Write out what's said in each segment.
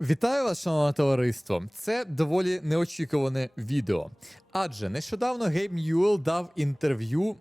Вітаю вас, шановне товариство. Це доволі неочікуване відео. Адже нещодавно Гейм Юел дав інтерв'ю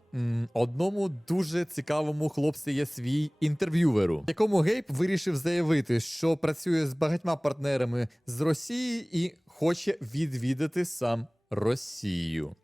одному дуже цікавому хлопці є свій інтерв'юверу, якому Гейб вирішив заявити, що працює з багатьма партнерами з Росії і хоче відвідати сам Росію.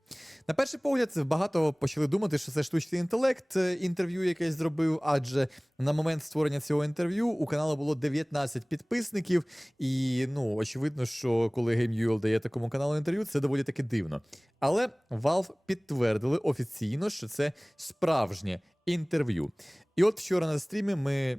На перший погляд, багато почали думати, що це штучний інтелект, е, інтерв'ю якесь зробив, адже на момент створення цього інтерв'ю у каналу було 19 підписників, і ну очевидно, що коли Game дає такому каналу інтерв'ю, це доволі таки дивно. Але Valve підтвердили офіційно, що це справжнє інтерв'ю. І от вчора на стрімі ми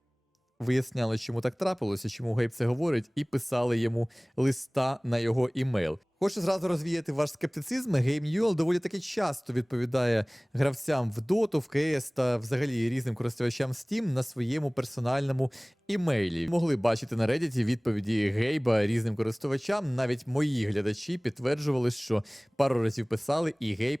виясняли, чому так трапилося, чому Гейб це говорить, і писали йому листа на його імейл. Хочу зразу розвіяти ваш скептицизм. Гейм Ньюел доволі таки часто відповідає гравцям в Доту, в КС та взагалі різним користувачам Steam на своєму персональному імейлі. Могли бачити на Reddit відповіді Гейба різним користувачам. Навіть мої глядачі підтверджували, що пару разів писали, і Гейб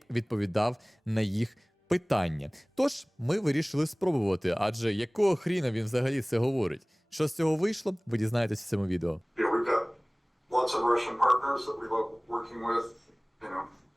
відповідав на їх питання. Тож ми вирішили спробувати, адже якого хріна він взагалі це говорить. Що з цього вийшло, ви дізнаєтесь в цьому відео.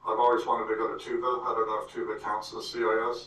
I've always wanted to go to Tuva. I don't know if Tuva counts as CIS.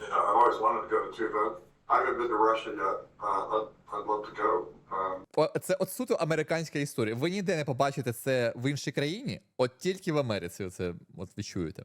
Yeah, I've always wanted to go to Tuva. I haven't been to Russia yet. Uh, I'd, I'd love to go. Um, Це от суто американська історія. Ви ніде не побачите це в іншій країні, от тільки в Америці це от ви чуєте.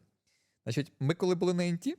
Значить, ми коли були на Інті,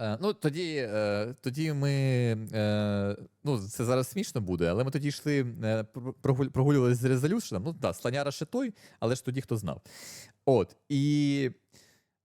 е, ну тоді, е, тоді ми. Е, ну, це зараз смішно буде, але ми тоді йшли, е, прогулювалися з резолюшеном. Ну так, слоняра ще той, але ж тоді хто знав. От. І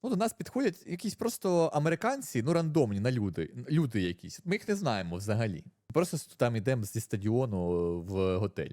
ну, до нас підходять якісь просто американці, ну, рандомні на люди, люди якісь. Ми їх не знаємо взагалі. Просто там йдемо зі стадіону в готель.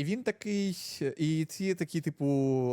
І він такий, і ці такі, типу,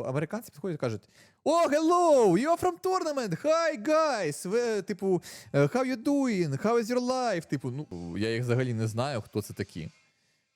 американці підходять і кажуть: О, hello! You're from tournament! Hi, guys! Ви, типу, е, how you doing? How is your life? Типу, ну, я їх взагалі не знаю, хто це такі.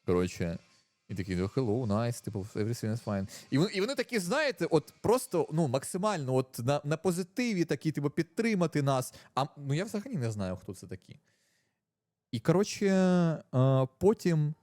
Коротше. І такі, «Oh, hello, nice, типу, everything is fine. І вони, і вони такі, знаєте, от просто ну, максимально от на, на позитиві такі, типу, підтримати нас. А ну я взагалі не знаю, хто це такі. І, коротше, е, потім.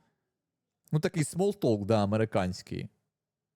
Ну, такий small talk, да, американський.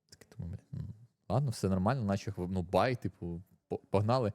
Такий думаю, ладно, все нормально, наче ну, бай, типу, погнали.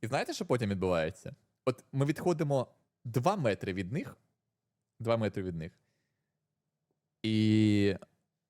І знаєте, що потім відбувається? От ми відходимо 2 метри від них. 2 метри від них. І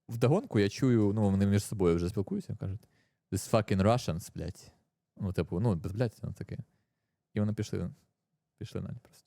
вдогонку я чую, ну, вони між собою вже спілкуються, кажуть: This fucking Russians, блядь. Ну, типу, ну, без блядь, воно таке. І вони пішли. Пішли на просто.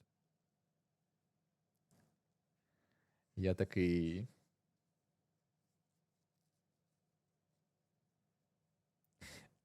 Я такий.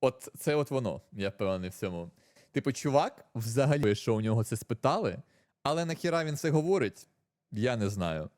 От це от воно, я впевнений в цьому. Типу, чувак, взагалі, що у нього це спитали, але нахіра він це говорить, я не знаю.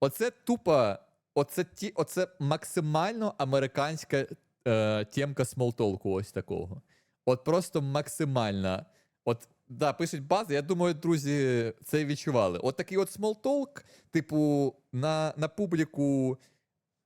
Оце тупо, оце, ті, оце максимально американська е, темка смолтолку ось такого. От просто максимальна. От, да, пишуть бази, я думаю, друзі, це відчували. От такий от смолтолк, типу, на, на публіку.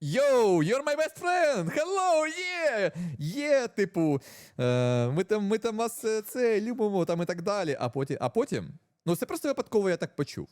Йоу, you're my best friend! Hello, yeah! Yeah, типу, е, ми там, ми там вас е, це любимо там і так далі. А потім, а потім, ну це просто випадково я так почув.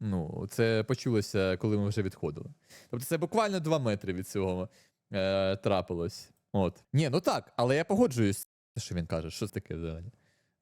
Ну, це почулося, коли ми вже відходили. Тобто це буквально два метри від цього е, трапилось. От. Ні, ну так, але я погоджуюсь, що він каже, що це таке взагалі.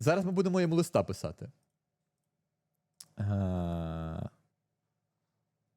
Зараз ми будемо йому листа писати. Е,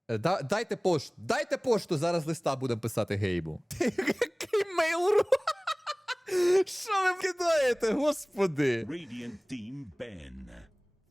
е, да- дайте пошту, дайте пошту, зараз листа будемо писати Гейбу. Який мейл-ру? Що ви кидаєте, господи? Radiant Team Ben.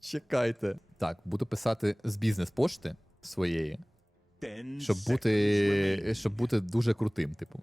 Чекайте. Так, буду писати з бізнес-пошти своєї, щоб бути, щоб бути дуже крутим, типу.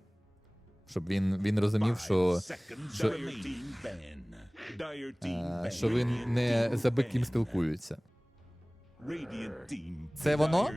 Щоб він, він розумів, що, що- Е, що він не за Team ким Ben. спілкується. Radiant Team. Це воно?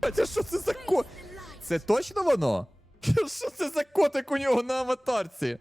А це що це за кот? Це точно воно? Що це за котик у нього на аватарці?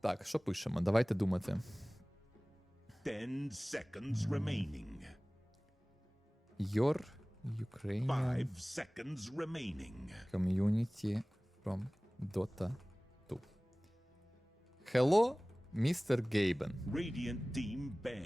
Так, що пишемо? Давайте думати. Your Ukrainian Five seconds remaining. community from Dota 2. Hello, Mr. Gaben. Ben.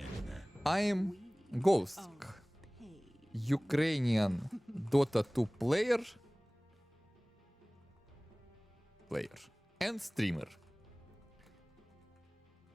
I'm Ghost. Ukrainian Dota 2 player. Player. And streamer.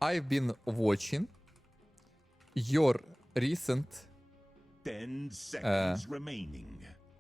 I've been watching your recent. Ten uh, seconds remaining.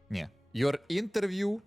Ні. Your interview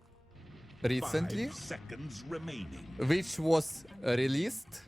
recently, Five seconds remaining. which was released.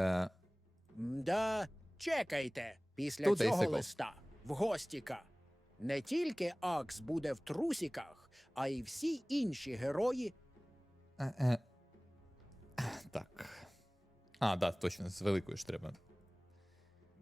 Е, Да, чекайте. Після Two цього ago. листа в гостіка. Не тільки Акс буде в трусіках, а й всі інші герої е, е. Так. А, да, точно, з великою ж треба.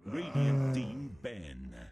Radiant team ban.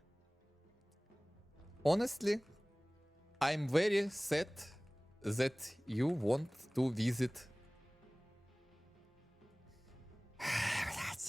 Honestly, I'm very sad that you want to visit.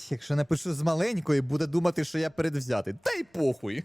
Якщо напишу з маленької, буде думати, що я передвзятий. Та й похуй.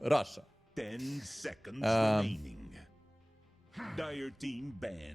Раша. Um.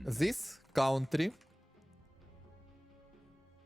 This country.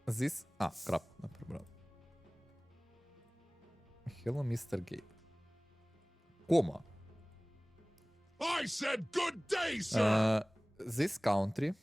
This. А, крап, не прибрав. Hello, Mr. Gay. Кома. I said good day, sir. Uh, this country.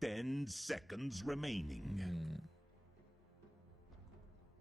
Ten seconds remaining.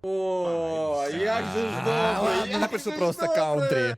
О, як же ж добре. Я напишу просто каунтрі.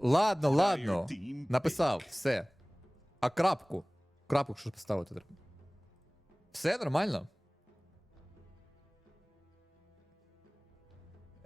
Ладно, ладно. Написав, все. А крапку? Крапку що поставити треба. Все нормально?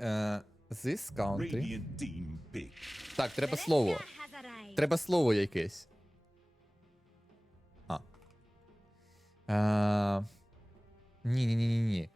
Е, this country. Radiant team pick. Так, треба слово. Треба слово якесь. Е, ні, ні, ні, ні, ні.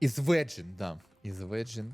Із Virgin, да. Із Virgin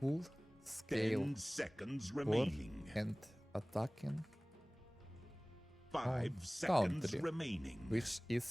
full scale Ten seconds war remaining. and attacking, Five Oh, seconds country. remaining. which is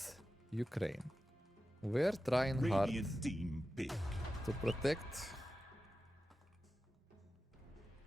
Ukraine. We're trying hard Radiant team pick. to protect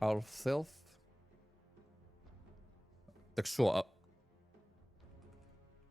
ourselves. Так що, а...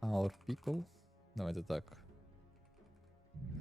Our people? Давайте так.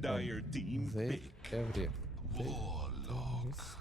Dire team They every terrorist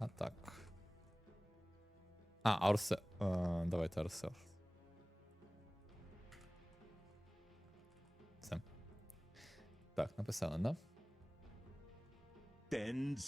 attack. А, ourselves. Uh, давайте ourselves. Все. Так, написано, да?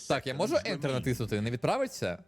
Так, я можу Enter натиснути, не відправиться?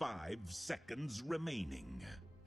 Five seconds remaining.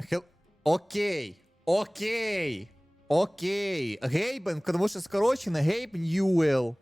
Хел... Окей. Окей. Окей. Гейбен, тому що скорочено Гейб Ньюел.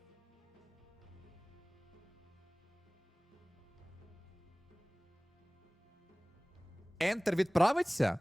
Enter відправиться?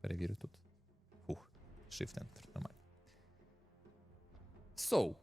Перевірю тут. Фух. Shift Enter. Нормально. So.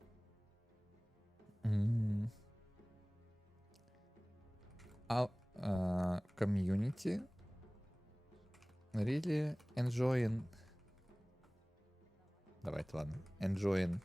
community really enjoying Давайте, ладно. Enjoying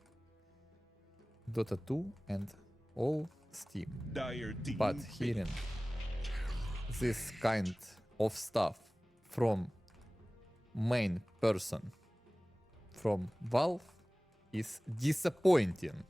Dota 2 and all Steam. Dire team But pick. hearing this kind of stuff from main person from Valve is disappointing.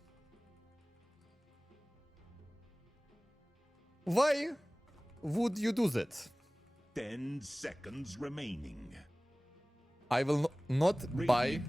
Why would you do that? Ten seconds remaining. I will no- not buy.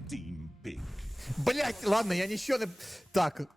Блять, ладно, я ничего не... Так.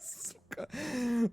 Сука.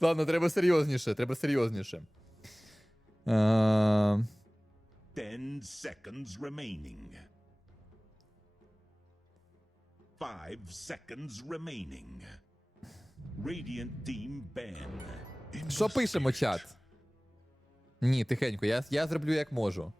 Ладно, треба серйозніше, треба серйозніше. Е, Ten seconds remaining. Five seconds remaining. Radiant team ban. Що пишемо, чат? Ні, тихенько, я, я зроблю як можу.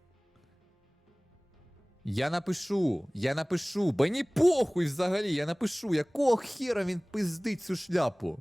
Я напишу, я напишу, бо ні похуй взагалі, я напишу, якого хера він пиздить цю шляпу.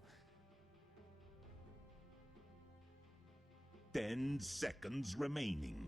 Ten seconds remaining.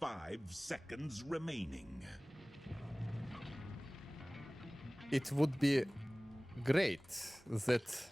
Five seconds remaining. It would be great that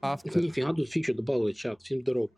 after Ніфіга тут фічу додали чат, всім здоров.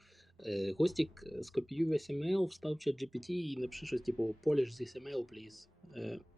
Е, Гостік, е, скопіюй весь email, встав чат GPT і напиши щось, типу, polish this email, please.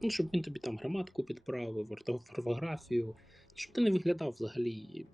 Ну, щоб він тобі там граматику підправив, орфографію, щоб ти не виглядав взагалі.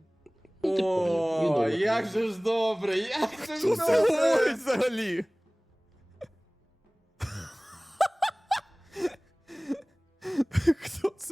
Ну, ти поняв, він добре. же ж добре, як же Що ж говорить взагалі?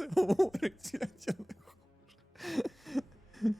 Хто це говорить? Я тебе не хочу.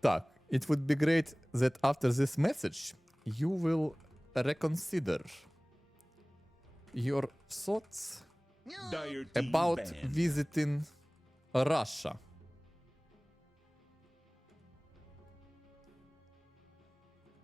Так, it would be great that after this message you will reconsider your thoughts Dire team about banned. visiting Russia.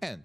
And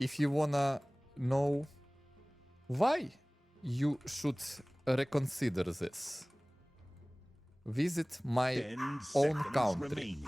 if you wanna know why you should reconsider this, visit my own country, remaining.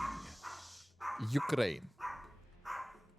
Ukraine.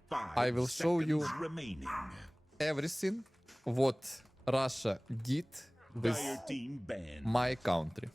Five I will show you- remaining. Everything what Russia did with my country.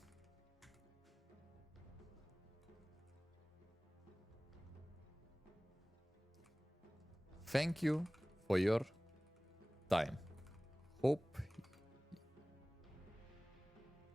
Thank you for your time. Hope.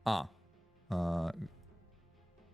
А. а,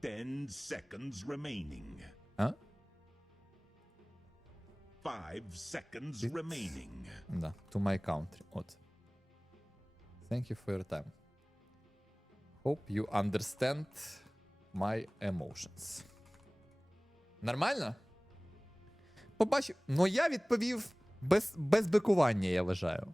Ten seconds remaining. а? Five seconds It's- remaining. Да, to my country. От. Thank you for your time. Hope you understand my emotions. Нормально? Побачив. Ну я відповів без, без бикування, я вважаю.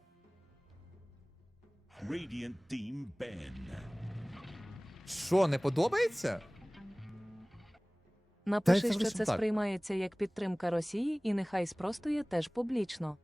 Radiant team banned. Що, не подобається? Напиши, що це так. сприймається як підтримка Росії, і нехай спростує теж публічно.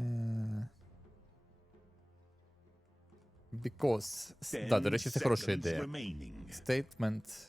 Е, Because. Так, до речі, це хороша ідея. remaining. Statement.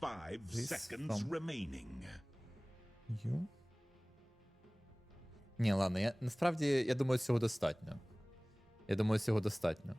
Five This seconds from- remaining. You? Ні, ладно, я насправді я думаю, цього достатньо. Я думаю, цього достатньо.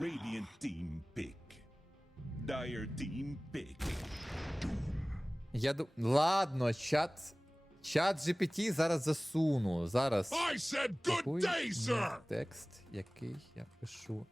Radiant team pick. Dire team pick. Я ду... Ладно, чат. Чат GPT зараз засуну. Зараз. I said good day, sir. Текст, який я пишу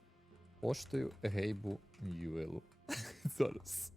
поштою Гейбу Ньюелу. зараз.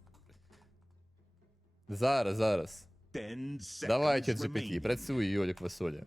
Зараз, зараз. Ten seconds Давай, чат GPT, працюй, Йолік Васоля.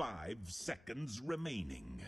Five seconds remaining.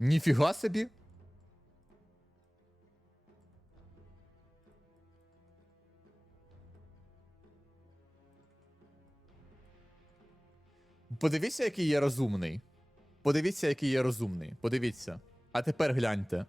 Ніфіга собі. Подивіться, який я розумний. Подивіться, який я розумний. Подивіться. А тепер гляньте.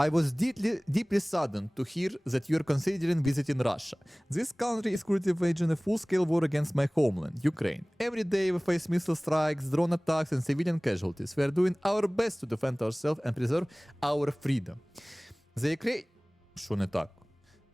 I was deeply, deeply saddened to hear that you're considering visiting Russia. This country is currently waging a full-scale war against my homeland, Ukraine. Every day we face missile strikes, drone attacks, and civilian casualties. We are doing our best to defend ourselves and preserve our freedom. The Ukraine... Що не так?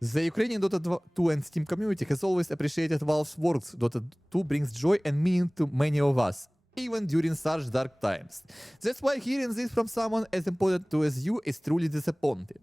The Ukrainian Dota 2 and Steam community has always appreciated Valve's works. Dota 2 brings joy and meaning to many of us, Even during such dark times. That's why hearing this from someone as important to as you is truly disappointed.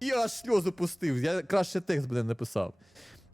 Я аж сльозу пустив, я краще текст би не написав.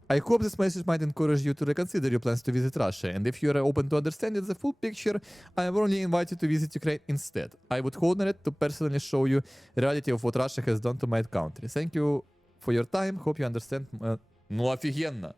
I hope this message might encourage you to reconsider your plans to visit Russia, and if you are open to understanding the full picture, I warmly invite you to visit Ukraine instead. I would honor it to personally show you reality of what Russia has done to my country. Thank you for your time. Hope you understand. uh, Ну офігенно.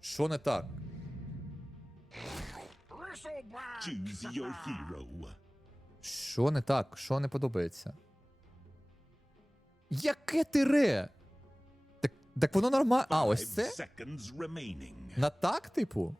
Що не так? Choose your hero. Що не так? Що не подобається? Яке тире? Так, так воно нормально. А, ось це? На так, типу?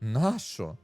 Нащо?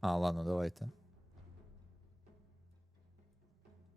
А, ладно, давайте.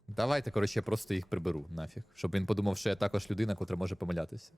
Давайте, коротше, я просто їх приберу нафіг. Щоб він подумав, що я також людина, котра може помилятися.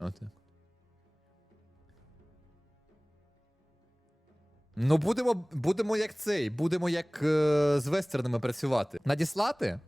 Отак. Ну, будемо, будемо як цей, будемо як е, з вестернами працювати. Надіслати?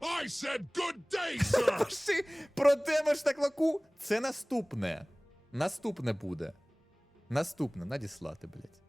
I said good day, sir! Ти про демедж на клаку? Це наступне. Наступне буде. Наступне, надіслати, блядь.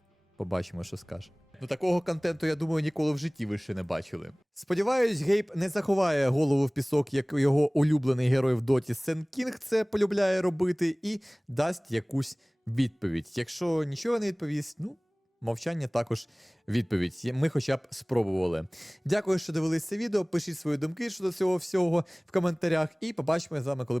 Побачимо, що скаже. Ну такого контенту, я думаю, ніколи в житті ви ще не бачили. Сподіваюсь, Гейб не заховає голову в пісок, як його улюблений герой в доті Сен Кінг це полюбляє робити, і дасть якусь відповідь. Якщо нічого не відповість, ну. Мовчання також відповідь. Ми хоча б спробували. Дякую, що дивились це відео. Пишіть свої думки щодо цього всього в коментарях. І побачимо з вами, коли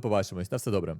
побачимось. На все добре.